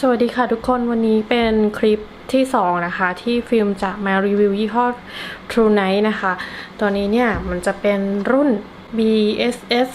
สวัสดีค่ะทุกคนวันนี้เป็นคลิปที่ 2 นะคะ ที่ฟิล์มจะมารีวิวยี่ห้อ True Night นะคะ ตัวนี้เนี่ย มันจะเป็นรุ่น BSS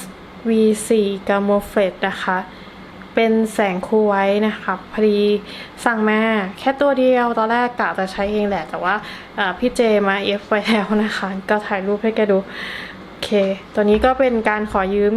V4 Camouflage นะคะ เป็นแสงคูไว้นะคะพอดีสั่งมาแค่ตัวเดียว ตอนแรกกะจะใช้เองแหละ แต่ว่าพี่เจมาเอฟไปแล้วนะคะ ก็ถ่ายรูปให้แกดู เค ตัวนี้ก็เป็นการขอยืม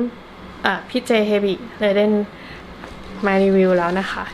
อ่าพี่เจเฮบิเลยเล่นมารีวิวแล้วนะคะ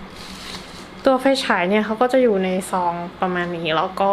ตัวไฟฉายเนี่ยเขาก็จะอยู่ในซองประมาณนี้ แล้วก็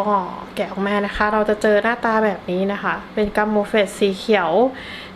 แกะออกมานะคะ เราจะเจอหน้าตาแบบนี้นะคะ เป็นกัมโมเฟตสีเขียว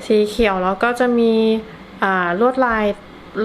สีเขียวแล้วก็จะมีอ่าลวดลาย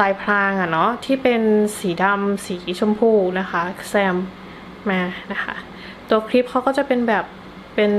ลายพรางอะเนาะที่เป็นสีดำสีชมพูนะคะแซมมานะคะ ตัวคลิปเขาก็จะเป็นแบบเป็น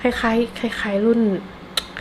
คล้ายๆคล้ายๆรุ่น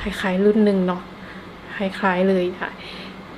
คล้ายๆรุ่นหนึ่งเนาะคล้ายๆเลยค่ะ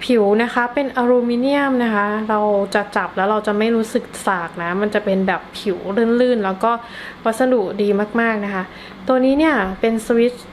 ผิวนะคะเป็นอลูมิเนียมนะคะ เราจะจับแล้วเราจะไม่รู้สึกสากนะ มันจะเป็นแบบผิวลื่นๆ แล้วก็วัสดุดีมากๆนะคะ ตัวนี้เนี่ยเป็นสวิตช์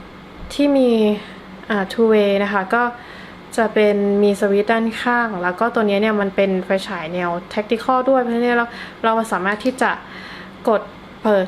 ที่มีอ่า two way นะคะ ก็จะเป็นมีสวิตช์ด้านข้าง แล้วก็ตัวนี้เนี่ยมันเป็นไฟฉายแนว tactical ด้วยเพราะฉะนั้นเราเราสามารถที่จะกดเปิด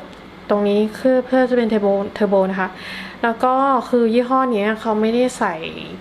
ตรงนี้คือเพื่อจะเป็นเทอร์โบเทอร์โบนะคะ แล้วก็คือยี่ห้อนี้เขาไม่ได้ใส่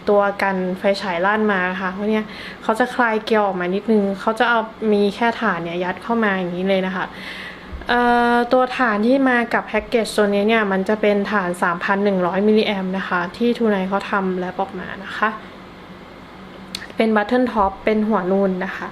ตัวกันไฟฉายลั่นมาค่ะเพราะเนี่ยเขาจะคลายเกลียวออกมานิดนึงเขาจะเอามีแค่ฐานเนี่ยยัดเข้ามาอย่างนี้เลยนะคะเอ่อตัวฐานที่มากับแพ็กเกจตัวนี้เนี่ย มันจะเป็นฐาน 3,100 มิลลิแอมนะคะ ที่ทูไนเขาทำและออกมานะคะ เป็นบัตเทิลท็อปเป็นหัวนูนนะคะ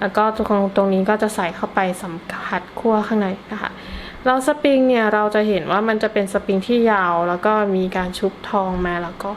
แล้วก็ตรงตรงนี้ก็จะใส่เข้าไปสัมผัสขั้วข้างในนะคะ เราสปริงเนี่ยเราจะเห็นว่ามันจะเป็นสปริงที่ยาวแล้วก็มีการชุบทองมาแล้วก็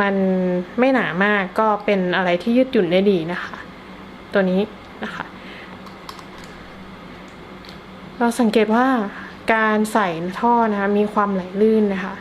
มันไม่หนามากก็เป็นอะไรที่ยืดหยุ่นได้ดีนะคะ ตัวนี้นะคะ เราสังเกตว่าการใส่ท่อนะคะมีความไหลลื่นนะคะ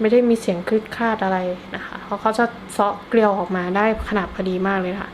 ไม่ได้มีเสียงคลืดคลาดอะไรนะคะเพราะเขาจะเซาะเกลียวออกมาได้ขนาดพอดีมากเลยค่ะ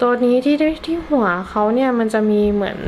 ตัวนี้ที่ที่หัวเขาเนี่ยมันจะมีเหมือน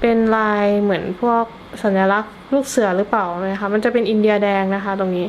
เป็นลายเหมือนพวกสัญลักษณ์ลูกเสือหรือเปล่านะคะ มันจะเป็นอินเดียแดงนะคะ ตรงนี้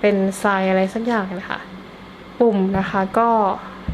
เป็นทรายอะไรสักอย่างนะคะปุ่มนะคะก็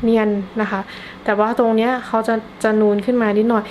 เนียนนะคะ แต่ว่าตรงเนี้ยเขาจะจะนูนขึ้นมานิดหน่อย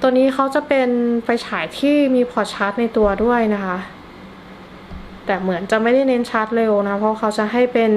ตัวนี้เขาจะเป็นไฟฉายที่มีพอร์ตชาร์จในตัวด้วยนะคะ แต่เหมือนจะไม่ได้เน้นชาร์จเร็วนะ เพราะเขาจะให้เป็น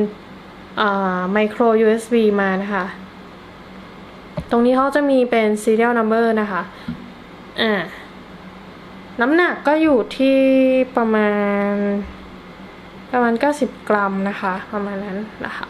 ไมโคร USB มานะคะ ตรงนี้เขาจะมีเป็น serial number นะคะ อ่า น้ำหนักก็อยู่ที่ประมาณ ประมาณ 90 กรัมนะคะ ประมาณนั้นนะคะ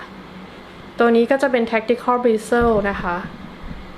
ตัวนี้ก็จะเป็น tactical bezel นะคะ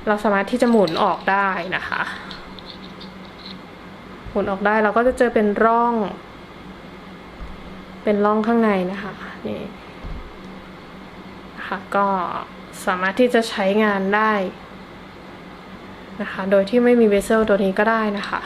เราสามารถที่จะหมุนออกได้นะคะ หมุนออกได้เราก็จะเจอเป็นร่อง เป็นร่องข้างในนะคะ นี่นะคะก็สามารถที่จะใช้งานได้ นะคะ โดยที่ไม่มีเวเซลตัวนี้ก็ได้นะคะ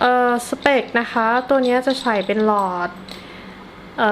เอ่อสเปคนะคะ ตัวนี้จะใส่เป็นหลอดเอ่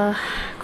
อ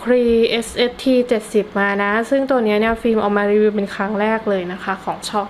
Cree SST 70 มานะ ซึ่งตัวนี้เนี่ยฟิล์มเอามารีวิวเป็นครั้งแรกเลยนะคะ ของช่อ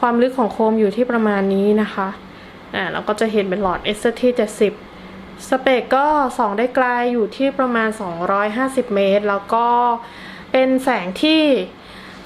ความลึกของโคมอยู่ที่ประมาณนี้นะคะอ่าเราก็จะเห็นเป็นหลอด SST 70 สเปกก็ส่องได้ไกลอยู่ที่ประมาณ 250 เมตร แล้วก็เป็นแสงที่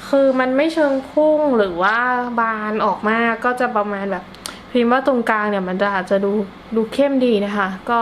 คือมันไม่เชิงพุ่งหรือว่าบานออกมาก็จะประมาณแบบพิมพ์ว่าตรงกลางเนี่ยมันจะอาจจะดูดูเข้มดีนะคะ ก็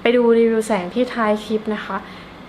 ไปดูรีวิวแสงที่ท้ายคลิปนะคะ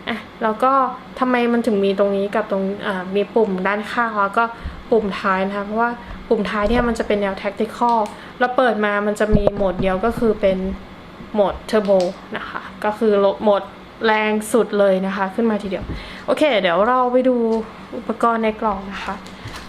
อะแล้วก็ทำไมมันถึงมีตรงนี้กับตรงมีปุ่มด้านข้างแล้วก็ปุ่มท้ายนะคะเพราะว่าปุ่มท้ายเนี่ยมันจะเป็นแนว tactical แล้วเปิดมามันจะมีโหมดเดียวก็คือเป็นโหมดเทอร์โบนะคะ ก็คือโหมด แรงสุดเลยนะคะ ขึ้นมาทีเดียว โอเค เดี๋ยวเราไปดูอุปกรณ์ในกล่องนะคะ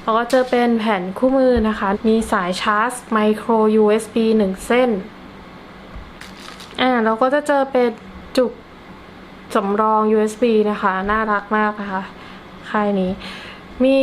เราก็เจอเป็นแผ่นคู่มือนะคะ มีสายชาร์จไมโคร USB 1 เส้น อ่าเราก็จะเจอเป็นจุกสำรอง USB นะคะ น่ารักมากนะคะ ค่ายนี้ มี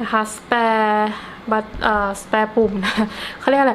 นะคะสเปร์บัตเอ่อสเปร์ปุ่ม เขาเรียกอะไร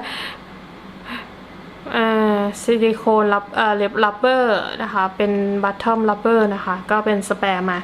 ซิลิโคนรับเอ่อเล็บรับเบอร์นะคะ เป็นบัตทอมรับเบอร์นะคะ ก็เป็นสแปร์มา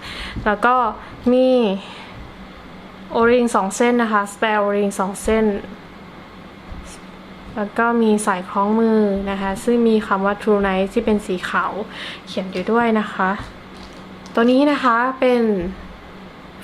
แล้วก็มีโอริงสองเส้นนะคะสแปร์โอริงสองเส้น แล้วก็มีสายคล้องมือนะคะ ซึ่งมีคำว่า True Night ที่เป็นสีขาวเขียนอยู่ด้วยนะคะ ตัวนี้นะคะเป็น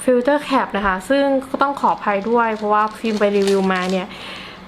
ฟิลเตอร์แคปนะคะ ซึ่งต้องขออภัยด้วยเพราะว่าฟิล์มไปรีวิวมาเนี่ย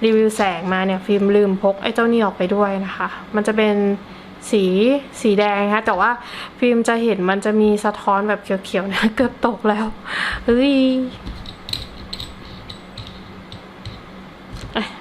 รีวิวแสงมาเนี่ยฟิล์มลืมพกไอ้เจ้านี่ออกไปด้วยนะคะ มันจะเป็นสีสีแดงนะคะแต่ว่าฟิล์มจะเห็นมันจะมีสะท้อนแบบเขียวๆนะเกือบตกแล้วเฮ้ย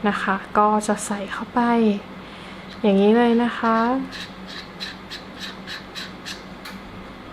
นะคะ ก็จะใส่เข้าไป อย่างนี้เลยนะคะ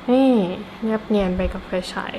นี่เนียบเนียนไปกับไฟฉาย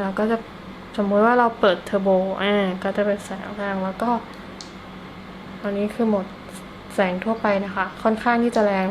แล้วก็จะ สมมติว่าเราเปิดเทอร์โบอ่าก็จะเป็นแสงแรงแล้วก็ อันนี้คือหมดแสงทั่วไปนะคะ ค่อนข้างที่จะแรง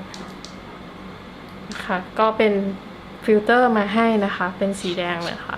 นะคะก็เป็นฟิลเตอร์มาให้นะคะ เป็นสีแดงเลยค่ะ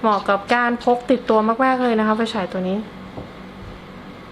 เหมาะกับการพกติดตัวมากๆเลยนะคะไฟฉายตัวนี้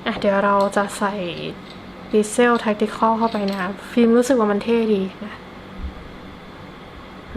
อะเดี๋ยวเราจะใส่ดีเซลแท็กติคอลเข้าไปนะคะ ฟิล์มรู้สึกว่ามันเท่ดีนะ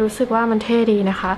รู้สึกว่ามันเท่ดีนะคะ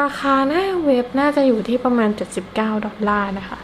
ราคาหน้าเว็บน่าจะอยู่ที่ประมาณ 79 ดอลลาร์นะคะ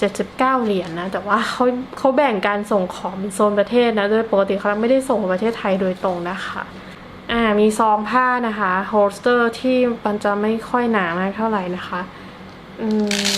79 เหรียญนะ แต่ว่าเขาเขาแบ่งการส่งของเป็นโซนประเทศนะ โดยปกติเขาไม่ได้ส่งประเทศไทยโดยตรงนะคะอ่ามีซองผ้านะคะโฮสเตอร์ที่มันจะไม่ค่อยหนามากเท่าไหร่นะคะอื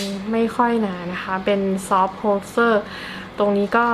มไม่ค่อยหนานะคะ เป็นซอฟต์โฮสเตอร์ตรงนี้ก็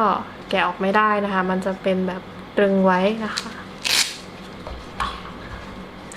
แกะออกไม่ได้นะคะ มันจะเป็นแบบตรึงไว้นะคะ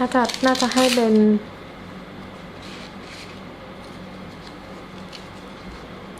น่าจะน่าจะให้เป็น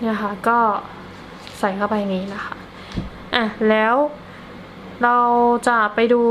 เนี่ยค่ะ ก็ใส่เข้าไปนี้นะคะ อะ แล้วเราจะไปดู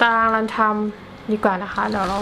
ตารางรันทำดีกว่านะคะ เดี๋ยวเรา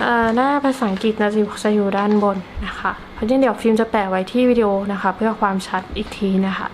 เอ่อหน้าภาษาอังกฤษนะจะอยู่ด้านบนนะคะ เพราะฉะนั้นเดี๋ยวฟิล์มจะแปะไว้ที่วิดีโอนะคะ เพื่อความชัดอีกทีนะคะ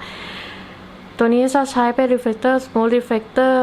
ตัวนี้จะใช้เป็น reflector smooth reflector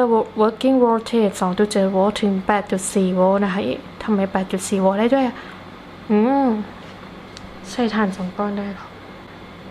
working voltage 2.7 โวลต์ถึง 8.4 โวลต์นะคะทำไม 8.4 โวลต์ได้ด้วย อืม ใช้ถ่านสองก้อนได้หรอ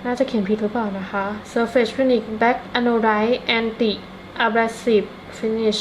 น่าจะเขียนผิดหรือเปล่านะคะ surface finish back anodized anti abrasive finish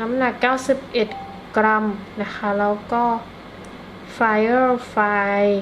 น้ำหนัก 91 กรัมนะคะ แล้วก็ fire file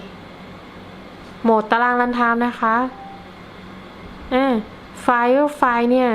โหมดตารางรันทามนะคะอ่า fire file เนี่ย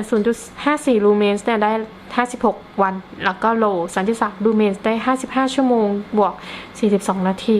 0.54 lumens เนี่ยได้ 56 วัน แล้วก็ low 33 lumens ได้ 55 ชั่วโมง บวก 42 นาที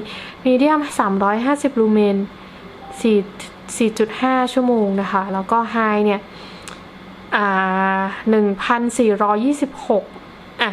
medium 350 lumen 4 4.5 ชั่วโมงนะคะ แล้วก็ high เนี่ยอ่า1,426อะ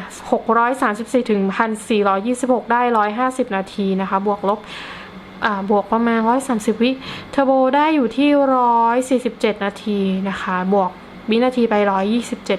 634ถึง1,426 ได้ 150 นาทีนะคะ บวกลบ บวกประมาณ 130 วิเทอร์โบได้อยู่ที่ 147 นาทีนะคะ บวกวินาทีไป 127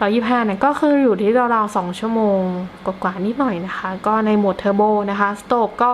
125เนี่ยก็คืออยู่ที่ราวๆ2ชั่วโมงกว่าๆนิดหน่อยนะคะ ก็ในโหมดเทอร์โบนะคะสโตบก็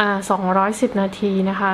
อ่า210 นาทีนะคะ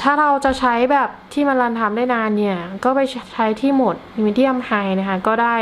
ถ้าเราจะใช้แบบที่มันรันทำได้นานเนี่ย ก็ไปใช้ที่โหมด medium high นะคะ ก็ได้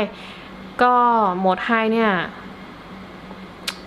ก็โหมด high เนี่ย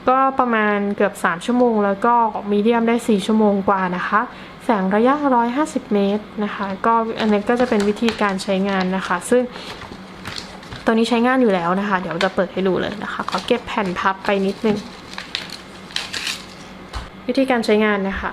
ก็ประมาณเกือบ 3 ชั่วโมง แล้วก็มีเดียมได้ 4 ชั่วโมงกว่านะคะ แสงระยะ 150 เมตรนะคะ ก็อันนี้ก็จะเป็นวิธีการใช้งานนะคะ ซึ่งตัวนี้ใช้งานอยู่แล้วนะคะ เดี๋ยวจะเปิดให้ดูเลยนะคะ ขอเก็บแผ่นพับไปนิดนึง วิธีการใช้งานนะคะ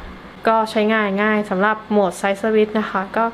ก็ใช้งานง่ายสำหรับโหมดไซส์สวิตนะคะ ก็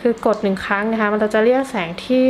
คือกดหนึ่งครั้งนะคะ มันจะเรียกแสงที่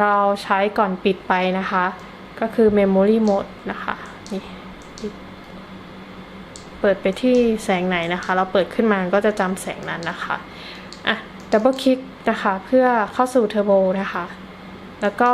เราใช้ก่อนปิดไปนะคะ ก็คือ Memory Mode นะคะ นี่เปิดไปที่แสงไหนนะคะ เราเปิดขึ้นมาก็จะจำแสงนั้นนะคะอะดับเบิลคลิกนะคะเพื่อเข้าสู่เทอร์โบนะคะ แล้วก็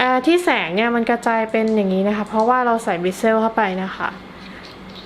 อ่าที่แสงเนี่ยมันกระจายเป็นอย่างนี้นะคะ เพราะว่าเราใส่บิเซลเข้าไปนะคะ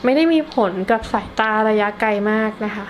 ไม่ได้มีผลกับสายตาระยะไกลมากนะคะ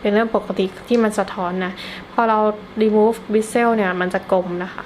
เป็นเรื่องปกติที่มันสะท้อนนะ พอเรา remove bezel เนี่ยมันจะกลมนะคะ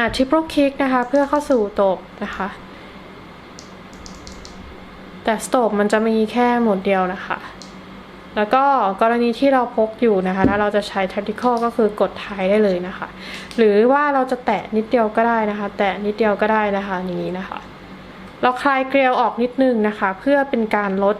อ่า triple click นะคะ เพื่อเข้าสู่โตบนะคะ แต่สโตบมันจะมีแค่หมดเดียวนะคะ แล้วก็กรณีที่เราพกอยู่นะคะถ้าเราจะใช้ tactical ก็คือกดท้ายได้เลยนะคะ หรือว่าเราจะแตะนิดเดียวก็ได้นะคะ แตะนิดเดียวก็ได้นะคะอย่างนี้นะคะ เราคลายเกลียวออกนิดนึงนะคะ เพื่อเป็นการลด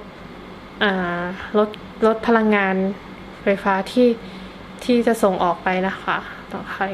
อ่าลดลดพลังงานไฟฟ้าที่ที่จะส่งออกไปนะคะต้องคลาย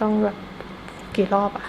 ต้องแบบกี่รอบอะ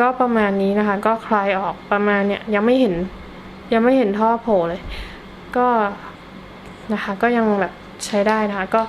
ก็ประมาณนี้นะคะ ก็คลายออกประมาณเนี้ยยังไม่เห็น ยังไม่เห็นท่อโผล่เลย ก็นะคะก็ยังแบบใช้ได้นะคะ ก็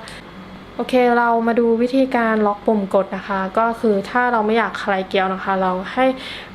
โอเคเรามาดูวิธีการล็อกปุ่มกดนะคะ ก็คือถ้าเราไม่อยากคลายเกียวนะคะ เราให้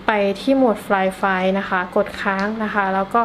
ไปที่โหมด Fly f i นะคะ กดค้างนะคะ แล้วก็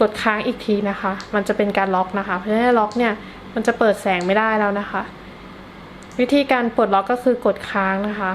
กดค้างอีกทีนะคะ มันจะเป็นการล็อกนะคะ เพราะฉะนั้นล็อกเนี่ย มันจะเปิดแสงไม่ได้แล้วนะคะ วิธีการปลดล็อกก็คือกดค้างนะคะ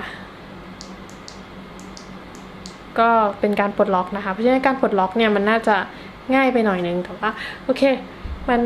ก็เป็นการปลดล็อกนะคะ เพราะฉะนั้นการปลดล็อกเนี่ยมันน่าจะง่ายไปหน่อยนึงแต่ว่าโอเค มัน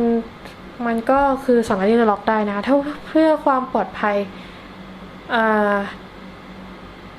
มันก็คือสามารถที่จะล็อกได้นะคะถ้าเพื่อความปลอดภัย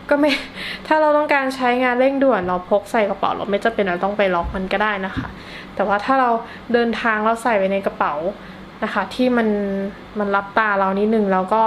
ก็ไม่ ถ้าเราต้องการใช้งานเร่งด่วนเราพกใส่กระเป๋าเราไม่จำเป็นเราต้องไปล็อกมันก็ได้นะคะ แต่ว่าถ้าเราเดินทางเราใส่ไว้ในกระเป๋า นะคะ ที่มันมันรับตาเรานิดนึงแล้วก็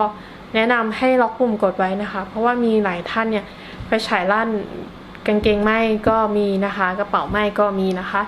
แนะนำให้ล็อกปุ่มกดไว้นะคะ เพราะว่ามีหลายท่านเนี่ยไปฉายลั่นกางเกงไหมก็มีนะคะ กระเป๋าไหมก็มีนะคะ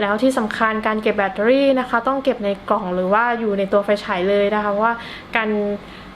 แล้วที่สำคัญการเก็บแบตเตอรี่นะคะ ต้องเก็บในกล่องหรือว่าอยู่ในตัวไฟฉายเลยนะคะเพราะว่าการ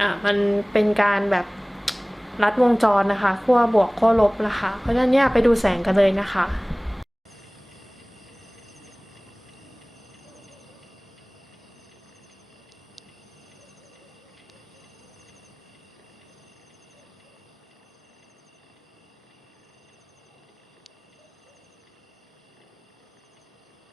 อ่ามันเป็นการแบบรัดวงจรนะคะขั้วบวกขั้วลบนะคะ เพราะฉะนั้นเนี่ยไปดูแสงกันเลยนะคะ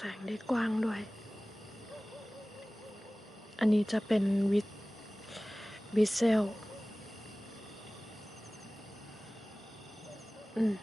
แสงได้กว้างด้วย อันนี้จะเป็นวิดวิเซลอืม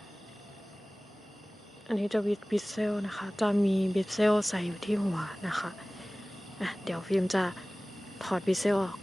อันนี้จะวิดบิเซลนะคะ จะมีบิเซลใส่อยู่ที่หัวนะคะะเดี๋ยวฟิล์มจะถอดบิเซลออก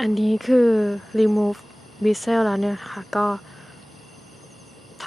อันนี้คือ remove b i s e l แล้วเนี่ยค่ะ ก็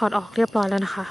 อดออกเรียบร้อยแล้วนะคะ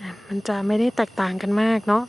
อะมันจะไม่ได้แตกต่างกันมากเนาะ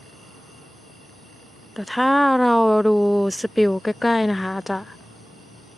แต่ถ้าเราดูสปิลใกล้ ๆนะคะอาจจะ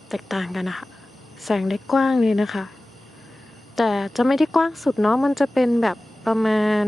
แตกต่างกันนะคะ แสงได้กว้างเลยนะคะ แต่จะไม่ได้กว้างสุดเนาะ มันจะเป็นแบบประมาณ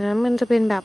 นะมันจะเป็นแบบ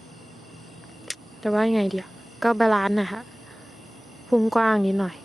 จะว่ายังไงเดียวก็บาลานซ์นะคะพุงกว้างนิดหน่อย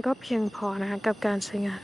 มันก็เพียงพอนะคะกับการใช้งาน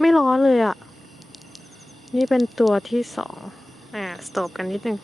ไม่ร้อนเลยอะ่ะ นี่เป็นตัวที่สองอ่าสต็อปกันนิดนึง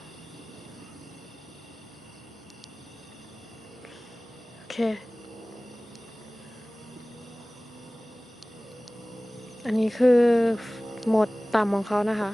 โอเค อันนี้คือโหมดต่ำของเขานะคะ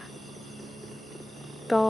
ก็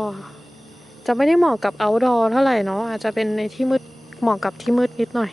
จะไม่ได้เหมาะกับ outdoor เท่าไหร่เนาะอาจจะเป็นในที่มืดเหมาะกับที่มืดนิดหน่อย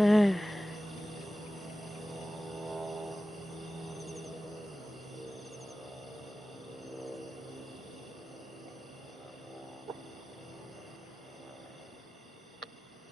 อ่า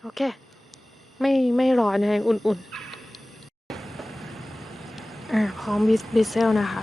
อเค ไม่ไม่ร้อนนะอุ่นๆ อ่าพร้อมบิสบิเซลนะคะ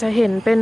จะเห็นเป็น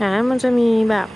อ่ามันจะมีแบบ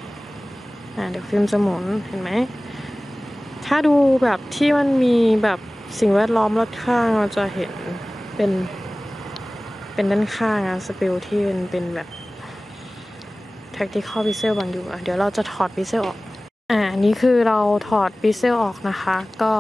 อ่าเดี๋ยวฟิล์มจะหมุนเห็นไหม ถ้าดูแบบที่มันมีแบบ สิ่งแวดล้อมรอบข้างเราจะเห็นเป็น เป็นด้านข้างอะสปิลที่เป็นเป็นแบบ tactical pixel บางอยู่อะเดี๋ยวเราจะถอด pixel ออก อ่านนี้คือเราถอด pixel ออกนะคะ ก็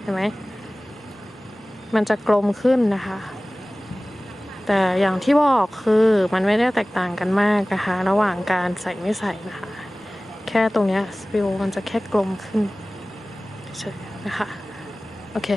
เห็นไหม มันจะกลมขึ้นนะคะ แต่อย่างที่บอกคือมันไม่ได้แตกต่างกันมากนะคะ ระหว่างการใส่ไม่ใส่นะคะ แค่ตรงเนี้ยสปิลมันจะแค่กลมขึ้น เฉยๆนะคะ โอเค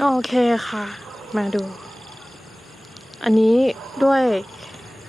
โอเคค่ะ มาดู อันนี้ด้วย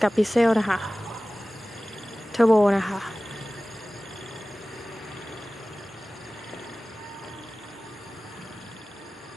กับพิเซลนะคะ เทอร์โบนะคะ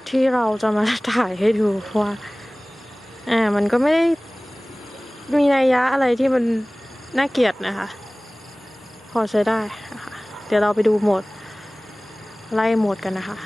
ที่เราจะมาถ่ายให้ดูเพราะว่า อ่า มันก็ไม่ได้มีนัยยะอะไรที่มันน่าเกลียดนะคะ พอใช้ได้นะคะเดี๋ยวเราไปดูโหมด ไล่โหมดกันนะคะ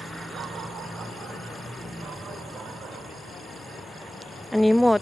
อันนี้โหมด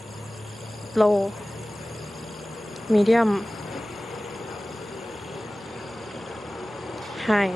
low medium high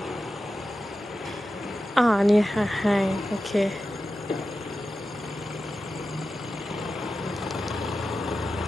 อ่านี่ค่ะ high โอเค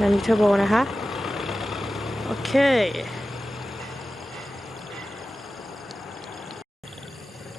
อันนี้เทอร์โบนะคะ โอเค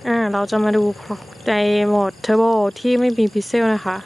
อ่า เราจะมาดูในโหมดเทอร์โบที่ไม่มีพิเซลนะคะ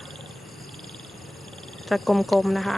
จะกลมๆนะคะ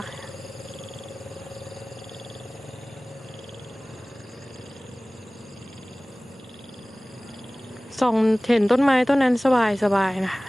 ส่องเห็นต้นไม้ต้นนั้นสบายสบายๆนะคะ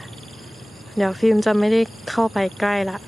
เดี๋ยวฟิล์มจะไม่ได้เข้าไปใกล้ละ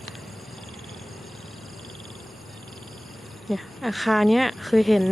เนี่ยอาคารเนี้ยคือเห็น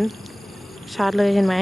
ชัดเลยเห็นไหม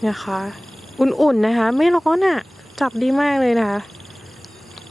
เนี่ยค่ะ อุ่นๆนะคะ ไม่ร้อนอะ่ะ จับดีมากเลยนะคะ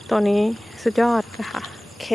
ตัวนี้สุดยอดนะคะโอเค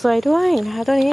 สวยด้วยนะคะ ตัวนี้